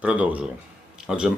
Продовжую. Отже,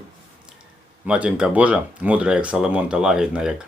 матінка Божа, мудра як Соломон та лагідна як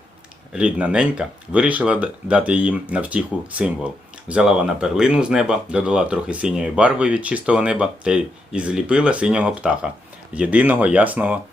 рідна ненька, вирішила дати їм на втіху символ. Взяла вона перлину з неба, додала трохи синьої барви від чистого неба та й зліпила синього птаха, єдиного ясного,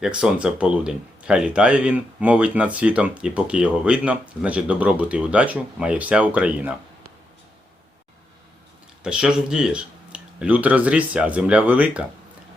як сонце в полудень. Хай літає він, мовить над світом, і поки його видно, значить добробут і удачу має вся Україна. Та що ж вдієш? Люд розрісся, а земля велика.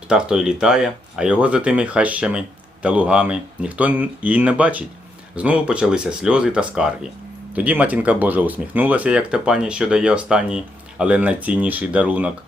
Птах той літає, а його за тими хащами та лугами ніхто і не бачить. Знову почалися сльози та скарги. Тоді матінка Божа усміхнулася, як та пані, що дає останній, але найцінніший дарунок.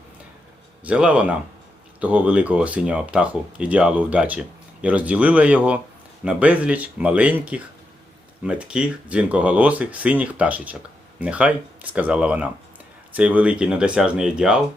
Взяла вона того великого синього птаху ідеалу вдачі і розділила його на безліч маленьких, метких, дзвінкоголосих синіх пташечок. Нехай, сказала вона, цей великий недосяжний ідеал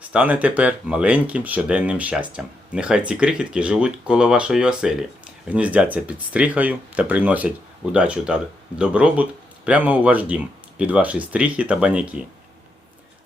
стане тепер маленьким щоденним щастям. Нехай ці крихітки живуть коло вашої оселі, гніздяться під стріхою та приносять удачу та добробут прямо у ваш дім, під ваші стріхи та баняки.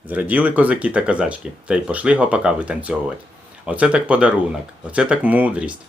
Зраділи козаки та козачки, та й пошли гопака витанцьовувати. Оце так подарунок, оце так мудрість.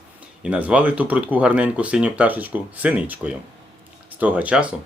І назвали ту прудку гарненьку синю пташечку синичкою. З того часу,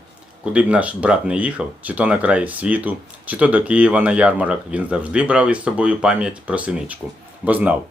куди б наш брат не їхав, чи то на край світу, чи то до Києва на ярмарок, він завжди брав із собою пам'ять про синичку, бо знав,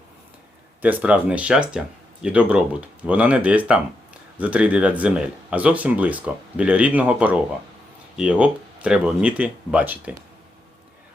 те справжнє щастя і добробут, воно не десь там, за три дев'ять земель, а зовсім близько, біля рідного порога. І його б треба вміти бачити.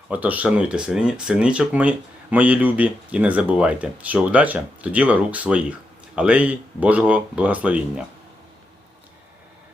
Отож, шануйте сини- синичок мої, мої любі, і не забувайте, що удача то діло рук своїх, але й Божого благословіння.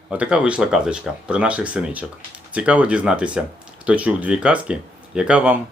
Отака вийшла казочка про наших синичок. Цікаво дізнатися, хто чув дві казки, яка вам,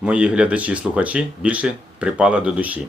мої глядачі-слухачі, більше припала до душі.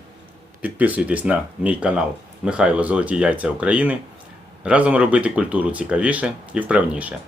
Підписуйтесь на мій канал Михайло Золоті Яйця України. Разом робити культуру цікавіше і вправніше.